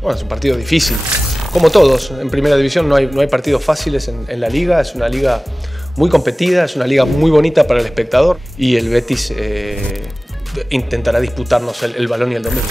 Bueno, es un partido difícil. Como todos, en primera división no hay, no hay partidos fáciles en, la liga, es una liga muy competida, es una liga muy bonita para el espectador y el Betis eh, intentará disputarnos el, el balón y el domingo.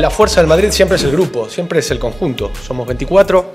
La fuerza del Madrid siempre es el grupo, siempre es el conjunto. Somos 24,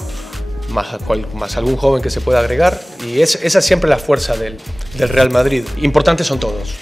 más, algún joven que se pueda agregar, y es, esa es siempre la fuerza del, del Real Madrid. Importantes son todos.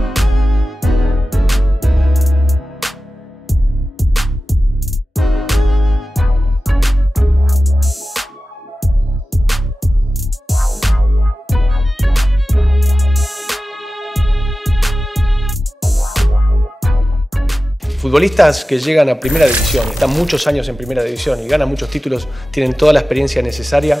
Futbolistas que llegan a primera división, están muchos años en primera división y ganan muchos títulos, tienen toda la experiencia necesaria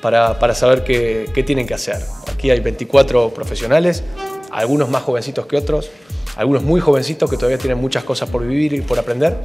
para, para saber qué, qué, tienen que hacer. Aquí hay 24 profesionales, algunos más jovencitos que otros, algunos muy jovencitos que todavía tienen muchas cosas por vivir y por aprender,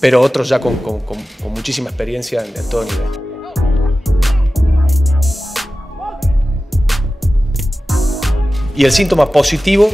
pero otros ya con, con, muchísima experiencia en, en todo nivel. Y el síntoma positivo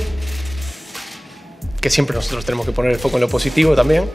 que siempre nosotros tenemos que poner el foco en lo positivo también,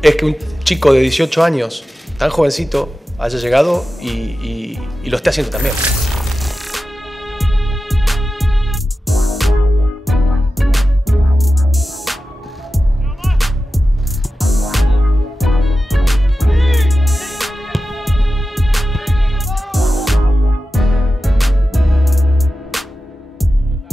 es que un chico de 18 años, tan jovencito, haya llegado y, y, lo esté haciendo también.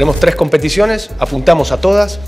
Tenemos tres competiciones, apuntamos a todas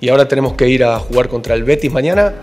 y ahora tenemos que ir a jugar contra el Betis mañana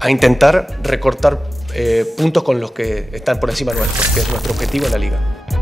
a intentar recortar eh, puntos con los que están por encima nuestro, que es nuestro objetivo en la liga.